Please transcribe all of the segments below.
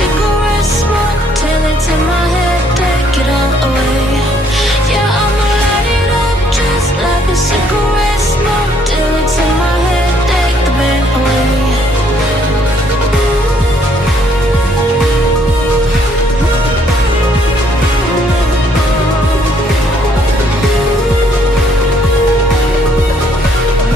She smoke small till it's in my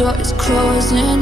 door is closing.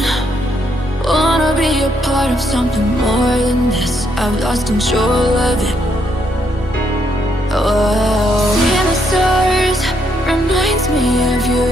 Wanna be a part of something more than this. I've lost control of it. Oh, seeing the stars reminds me of you.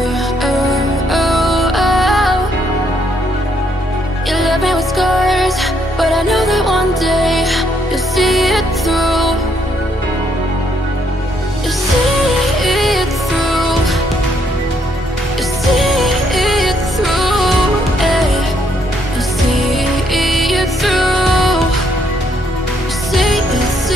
Oh, oh, oh. You left me with scars, but I know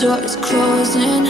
door is closing.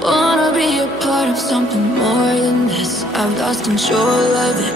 Wanna be a part of something more than this. I've lost control of it.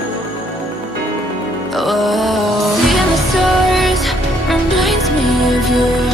Oh, seeing the stars reminds me of you.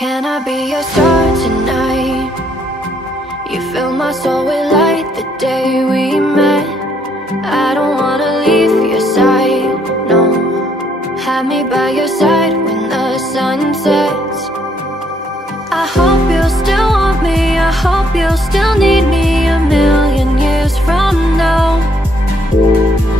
Can I be your star tonight? You fill my soul with light the day we met. I don't wanna leave your side, no. Have me by your side when the sun sets. I hope you'll still want me. I hope you'll still need me a million years from now.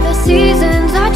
The seasons are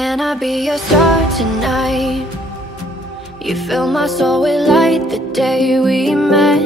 Can I be your star tonight? You fill my soul with light the day we met.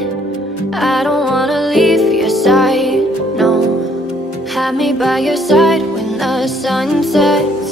I don't wanna leave your side, no. Have me by your side when the sun sets.